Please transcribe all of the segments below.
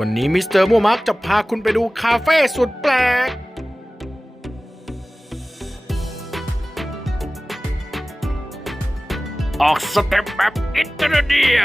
วันนี้มิสเตอร์โมมาร์กจะพาคุณไปดูคาเฟ่สุดแปลก ออกสเต็ปแบบอิตาเลีย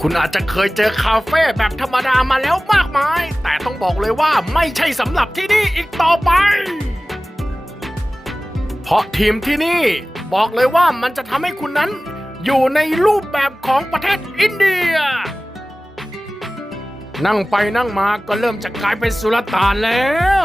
คุณอาจจะเคยเจอคาเฟ่แบบธรรมดามาแล้วมากมาย แต่ต้องบอกเลยว่าไม่ใช่สำหรับที่นี่อีกต่อไป เพราะทีมที่นี่บอกเลยว่ามันจะทำให้คุณนั้น อยู่ในรูปแบบของประเทศอินเดีย นั่งไปนั่งมาก็เริ่มจะกลายเป็นสุลต่านแล้ว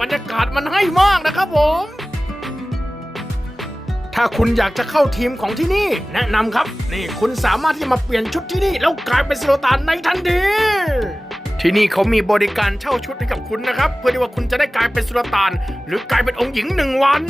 บรรยากาศมันให้มากนะครับผม ถ้าคุณอยากจะเข้าทีมของที่นี่ แนะนำครับ นี่คุณสามารถที่จะมาเปลี่ยนชุดที่นี่ แล้วกลายเป็นสุลต่านในทันทีที่นี่เขามีบริการเช่าชุดให้กับคุณนะครับ เพื่อที่ว่าคุณจะได้กลายเป็นสุลต่าน หรือกลายเป็นองค์หญิงหนึ่งวัน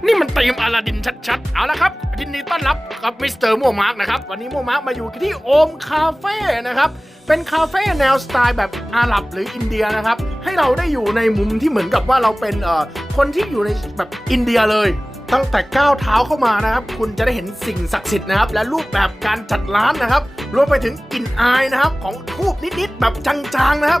นี่มันตีมอลาดินชัดๆ เอาละครับยินดีต้อนรับกับมิสเตอร์มัวมาร์กนะครับ วันนี้มัวมาร์กมาอยู่ที่โอมคาเฟ่นะครับ เป็นคาเฟ่แนวสไตล์แบบอาหรับหรืออินเดียนะครับ ให้เราได้อยู่ในมุมที่เหมือนกับว่าเราเป็นเอ่อคนที่อยู่ในแบบอินเดียเลย ตั้งแต่ก้าวเท้าเข้ามานะครับ คุณจะได้เห็นสิ่งศักดิ์สิทธิ์นะครับ และรูปแบบการจัดร้านนะครับ รวมไปถึงกลิ่นอายนะครับ ของทูบนิดๆ แบบจางๆ นะครับ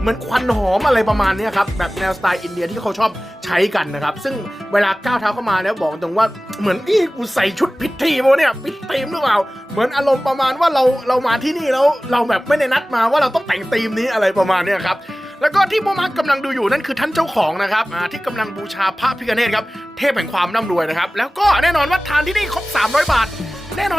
เหมือนควันหอมอะไรประมาณนี้ครับ แบบแนวสไตล์อินเดียที่เขาชอบใช้กันนะครับ ซึ่งเวลาก้าวเท้าเข้ามาแล้วบอกตรงว่าเหมือนอีกูใส่ชุดพิธีมาเนี่ยพิธีมหรือเปล่า เหมือนอารมณ์ประมาณว่าเราเรามาที่นี่แล้วเราแบบไม่ได้นัดมาว่าเราต้องแต่งธีมนี้อะไรประมาณนี้ครับ แล้วก็ที่โมมักกำลังดูอยู่นั่นคือท่านเจ้าของนะครับอ่าที่กำลังบูชาพระพิฆเนศครับเทพแห่งความร่ำรวยนะครับแล้วก็แน่นอนว่าทานที่นี่ครบ 300 บาท แน่นอ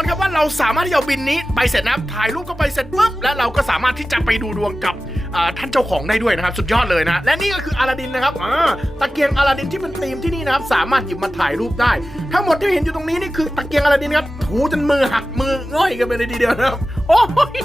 นครับว่าเราสามารถที่จะเอาบินนี้ไปเสร็จนะครับถ่ายรูปก็ไปเสร็จปุ๊บแล้วเราก็สามารถที่จะไปดูดวงกับอ่าท่านเจ้าของได้ด้วยนะครับ สุดยอดเลยนะและนี่ก็คืออลาดินนะครับอ่าตะเกียงอลาดินที่เป็นธีมที่นี่นะครับสามารถหยิบมาถ่ายรูปได้ ทั้งหมดที่เห็นอยู่ตรงนี้นี่คือตะเกียงอลาดินครับถูจนมือหักมือง่อยกันไปเลยทีเดียวนะครับโอ้ย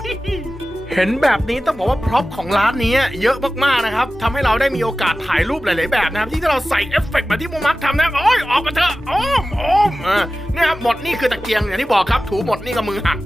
เห็นแบบนี้ต้องบอกว่าพร็อพของร้านนี้เยอะมากๆนะครับทำให้เราได้มีโอกาสถ่ายรูปหลาย ๆ แบบนะครับ ที่ถ้าเราใส่เอฟเฟกต์แบบที่มูมักทำนะโอ้ยออกมาเถอะอ้อมอ้อมอ่าเนี่ยครับหมดนี่คือตะเกียงอย่างที่บอกครับ ถูหมดนี่ก็มือหัก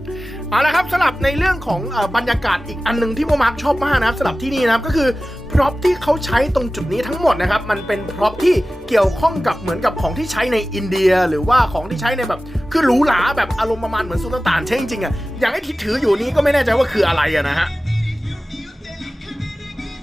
เอาละครับสำหรับในเรื่องของเออบรรยากาศอีกอันหนึงที่โมมาร์คชอบมากนะครับสำหรับที่นี่นะครับก็คือพร็อพที่เขาใช้ตรงจุดนี้ทั้งหมดนะครับมันเป็นพร็อพที่เกี่ยวข้องกับเหมือนกับของที่ใช้ในอินเดีย หรือว่าของที่ใช้ในแบบคือหรูหราแบบอารมณ์ประมาณเหมือนสุลต่านใช่จริงๆอะอย่างไอ้ที่ถืออยู่นี้ก็ไม่แน่ใจว่าคืออะไรอะนะฮะ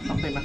ต้องเต็มนะ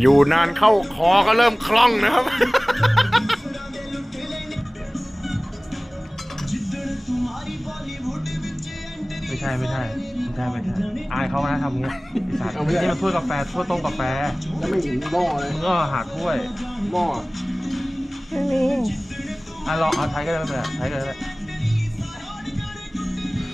อยู่นานเข้าคอก็เริ่มคล่องนะครับ ไม่ใช่ไม่ใช่ไม่ใช่ไม่ใช่อายเขานะทำอย่างเงี้ยไอ้สัตว์นี่มันถ้วยกาแฟถ้วยต้มกาแฟแล้วไม่เห็นหม้อเลยมึงก็หาถ้วยหม้อไม่มีอะลองเอาใช้ก็ได้ไม่เป็นไรใช้ก็ได้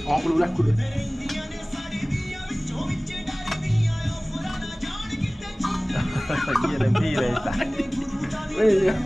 อ๋อคุณรู้แล้วคุณรู้เยี่ยเต็มที่เลยสัตว์ไม่มีเนี่ย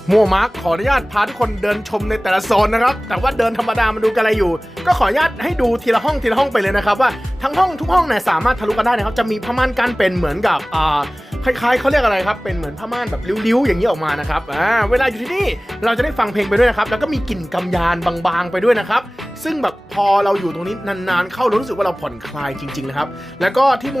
มัวมาร์คขออนุญาตพาทุกคนเดินชมในแต่ละโซนนะครับ แต่ว่าเดินธรรมดามาดูกันอะไรอยู่ ก็ขออนุญาตให้ดูทีละห้องทีละห้องไปเลยนะครับว่าทั้งห้องทุกห้องเนี่ยสามารถทะลุกันได้นะครับจะมีผ้าม่านกั้นเป็นเหมือนกับอ่า คล้ายๆเขาเรียกอะไรครับ เป็นเหมือนผ้าม่านแบบริ้วๆอย่างนี้ออกมานะครับอ่าเวลาอยู่ที่นี่เราจะได้ฟังเพลงไปด้วยนะครับ แล้วก็มีกลิ่นกำยานบางๆไปด้วยนะครับ ซึ่งแบบพอเราอยู่ตรงนี้นานๆ เข้ารู้สึกว่าเราผ่อนคลายจริงๆนะครับ แล้วก็ที่มู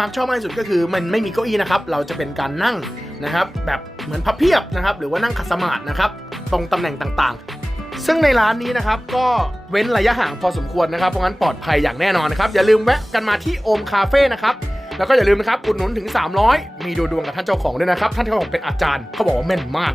มาร์คชอบมากที่สุดก็คือ มันไม่มีเก้าอี้นะครับ เราจะเป็นการนั่งนะครับ แบบเหมือนพับเพียบนะครับ หรือว่านั่งขัดสมาธินะครับ ตรงตำแหน่งต่างๆซึ่งในร้านนี้นะครับก็เว้นระยะห่างพอสมควรนะครับ เพราะงั้นปลอดภัยอย่างแน่นอนนะครับ อย่าลืมแวะกันมาที่โอมคาเฟ่นะครับ แล้วก็อย่าลืมนะครับอุดหนุนถึง 300 มีดูดวงกับท่านเจ้าของด้วยนะครับ ท่านเจ้าของเป็นอาจารย์เขาบอกว่าแม่นมาก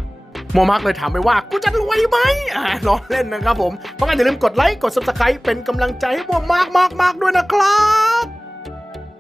โมมาร์กเลยถามไปว่า กูจะรวยไหมอ่าล้อเล่นนะครับผมเพราะงั้นอย่าลืมกดไลค์กด subscribe เป็นกำลังใจให้โมมากมากๆๆด้วยนะครับ